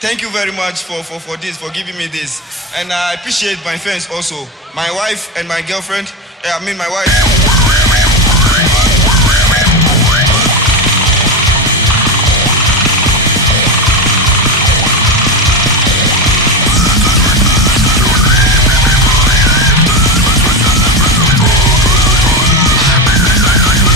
Thank you very much for, for, for this, for giving me this. And I appreciate my friends also. My wife and my girlfriend. eh, I mean, my wife.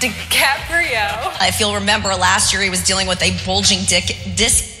DiCaprio. If you'll remember, last year he was dealing with a bulging dick, disc